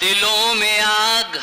दिलों में आग,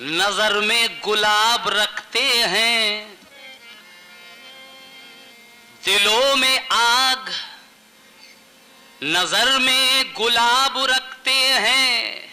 नज़र में गुलाब रखते हैं। दिलों में आग, नज़र में गुलाब रखते हैं।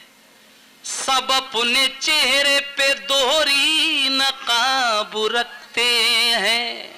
सब अपने चेहरे पे दोहरी नकाब रखते हैं।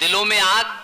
दिलों में आग,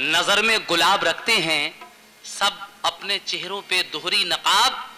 नज़र में गुलाब रखते हैं। सब अपने चेहरों पे दोहरी नकाब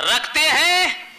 रखते हैं।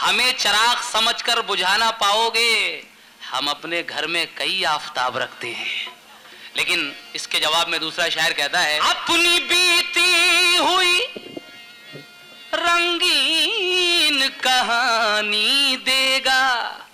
हमें चराग समझकर बुझाना पाओगे। हम अपने घर में कई आफताब रखते हैं। लेकिन इसके जवाब में दूसरा शायर कहता है, अपनी बीती हुई रंगीन कहानी देगा,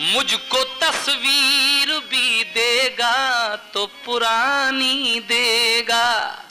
मुझको तस्वीर भी देगा तो पुरानी देगा।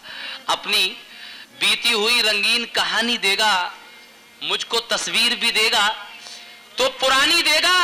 अपनी बीती हुई रंगीन कहानी देगा, मुझको तस्वीर भी देगा तो पुरानी देगा,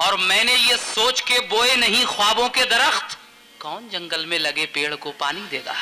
और मैंने ये सोच के बोए नहीं ख्वाबों के दरख्त। कौन जंगल में लगे पेड़ को पानी देगा?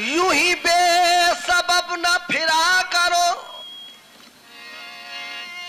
यूँ ही बेसबब न फिरा करो।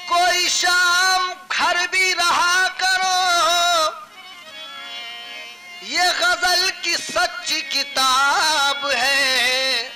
कोई शाम घर भी रहा करो। ये गज़ल की सच्ची किताब है।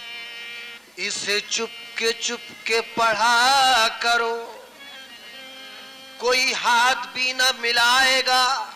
इसे चुपके चुपके पढ़ा करो। कोई हाथ भी न मिलाएगा।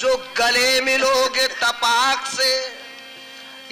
जो गले मिलोगे तपाक से,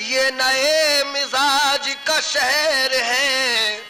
ये नए मिजाज का शहर है।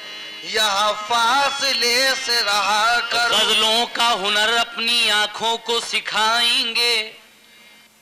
यहाँ फासले से रहा कर। गजलों का हुनर अपनी आँखों को सिखाएँगे।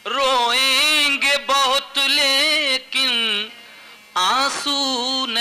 रोएँगे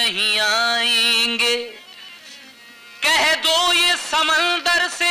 नहीं आएँगे। कह दो ये समंदर से,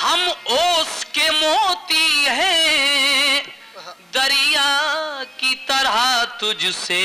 हम ओस के मोती हैं। दरिया की तरह तुझसे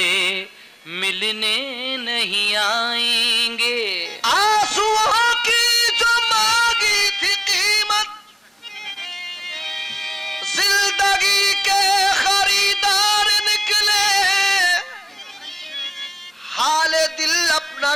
मिलने नहीं आएँगे।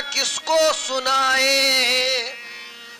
किसको सुनाए?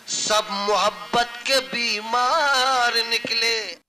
सब मोहब्बत के बीमार निकले।